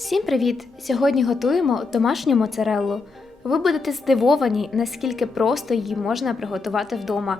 Всім привіт! Сьогодні готуємо домашню моцареллу. Ви будете здивовані, наскільки просто її можна приготувати вдома.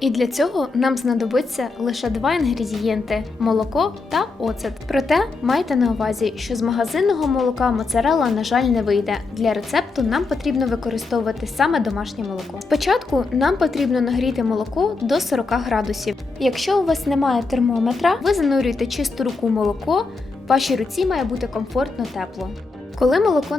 І для цього нам знадобиться лише два інгредієнти молоко та оцет. Проте майте на увазі, що з магазинного молока моцарелла, на жаль, не вийде. Для рецепту нам потрібно використовувати саме домашнє молоко. Спочатку нам потрібно нагріти молоко до 40 градусів. Якщо у вас немає термометра, ви занурюєте чисту руку молоко, вашій руці має бути комфортно тепло. Коли молоко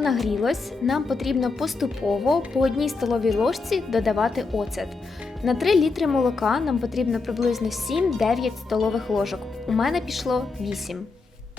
нагрілось, нам потрібно поступово по одній столовій ложці додавати оцет. На 3 літри молока нам потрібно приблизно 7-9 столових ложок. У мене пішло 8.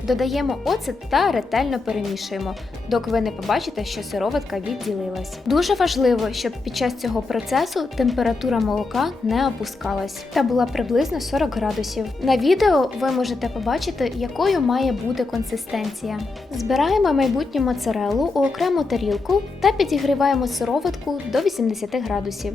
Додаємо оцет та ретельно перемішуємо, доки ви не побачите, що сироватка відділилась. Дуже важливо, щоб під час цього процесу температура молока не опускалась та була приблизно 40 градусів. На відео ви можете побачити, якою має бути консистенція. Збираємо майбутню моцарелу у окрему тарілку та підігріваємо сироватку до 80 градусів.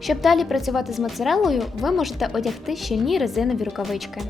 Щоб далі працювати з моцарелою, ви можете одягти щільні резинові рукавички.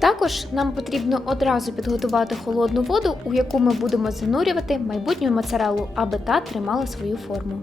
Також нам потрібно одразу підготувати холодну воду, у яку ми будемо занурювати майбутню моцарелу, аби та тримала свою форму.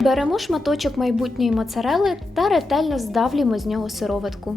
Беремо шматочок майбутньої моцарели та ретельно здавлюємо з нього сироватку.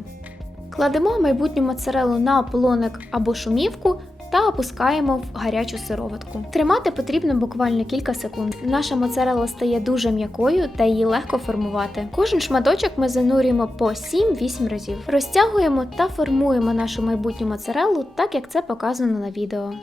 Кладемо майбутню моцарелу на ополоник або шумівку та опускаємо в гарячу сироватку. Тримати потрібно буквально кілька секунд. Наша моцарелла стає дуже м'якою та її легко формувати. Кожен шматочок ми занурюємо по 7-8 разів. Розтягуємо та формуємо нашу майбутню моцареллу так, як це показано на відео.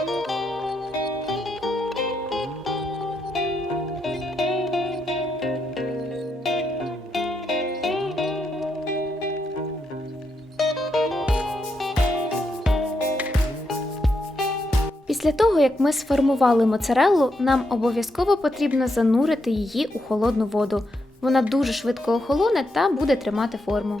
Після того, як ми сформували моцареллу, нам обов'язково потрібно занурити її у холодну воду. Вона дуже швидко охолоне та буде тримати форму.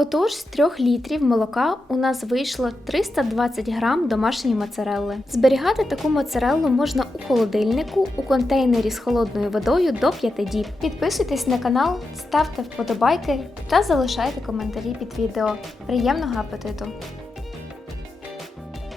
Отож, з 3 літрів молока у нас вийшло 320 грам домашньої моцарелли. Зберігати таку моцареллу можна у холодильнику у контейнері з холодною водою до 5 діб. Підписуйтесь на канал, ставте вподобайки та залишайте коментарі під відео. Приємного апетиту!